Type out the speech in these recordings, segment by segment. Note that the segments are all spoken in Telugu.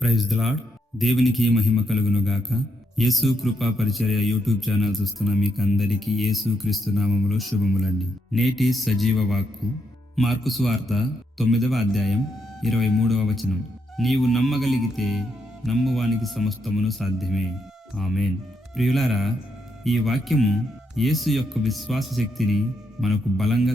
ప్రైజ్ దాడ్ దేవునికి మహిమ కలుగును గాక యేసు కృపా పరిచర్య యూట్యూబ్ ఛానల్ చూస్తున్న మీకు అందరికీ యేసు క్రీస్తు నామములో శుభములండి. నేటి సజీవ వాక్కు మార్కు వార్త తొమ్మిదవ అధ్యాయం ఇరవై మూడవ వచనం. నీవు నమ్మగలిగితే నమ్మువానికి సమస్తమును సాధ్యమే. ఆమెన్. ప్రియులారా ఈ వాక్యము యేసు యొక్క విశ్వాస శక్తిని మనకు బలంగా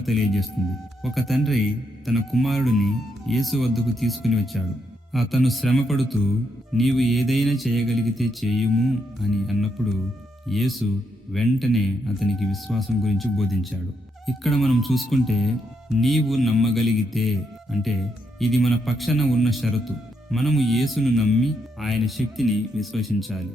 తెలియజేస్తుంది. ఒక తండ్రి తన కుమారుడిని యేసు వద్దకు తీసుకుని వచ్చాడు. అతను శ్రమపడుతూ నీవు ఏదైనా చేయగలిగితే చేయుము అని అన్నప్పుడు యేసు వెంటనే అతనికి విశ్వాసం గురించి బోధించాడు. ఇక్కడ మనం చూసుకుంటే నీవు నమ్మగలిగితే అంటే ఇది మన పక్షాన ఉన్న షరతు. మనము యేసును నమ్మి ఆయన శక్తిని విశ్వసించాలి.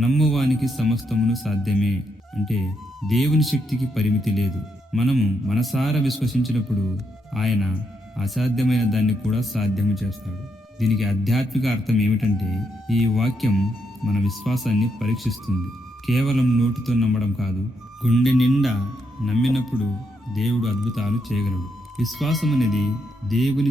నమ్మువానికి సమస్తమును సాధ్యమే. అంటే దేవుని శక్తికి పరిమితి లేదు. మనము మనసారా విశ్వసించినప్పుడు ఆయన అసాధ్యమైన దాన్ని కూడా సాధ్యము చేస్తాడు. దీనికి ఆధ్యాత్మిక అర్థం ఏమిటంటే ఈ వాక్యం మన విశ్వాసాన్ని పరీక్షిస్తుంది. కేవలం నోటితో నమ్మడం కాదు గుండె నిండా నమ్మినప్పుడు దేవుడు అద్భుతాలు చేయగలడు. విశ్వాసం అనేది దేవుని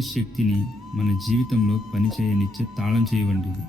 శక్తిని మన జీవితంలో పనిచేయనిచ్చే తాళం చేయవంటిది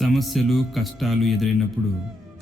సమస్యలు కష్టాలు ఎదురైనప్పుడు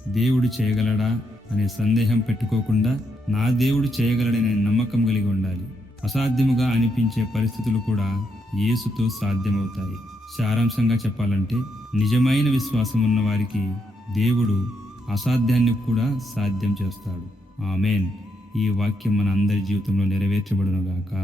దేవుడు చేయగలడా అనే సందేహం పెట్టుకోకుండా నా దేవుడు చేయగలడనే నమ్మకం కలిగి ఉండాలి. అసాధ్యముగా అనిపించే పరిస్థితులు కూడా యేసుతో సాధ్యమవుతాయి. సారాంశంగా చెప్పాలంటే నిజమైన విశ్వాసం ఉన్న వారికి దేవుడు అసాధ్యాన్ని కూడా సాధ్యం చేస్తాడు. ఆమెన్. ఈ వాక్యం మన అందరి జీవితంలో నెరవేర్చబడునుగాక.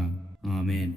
ఆమెన్.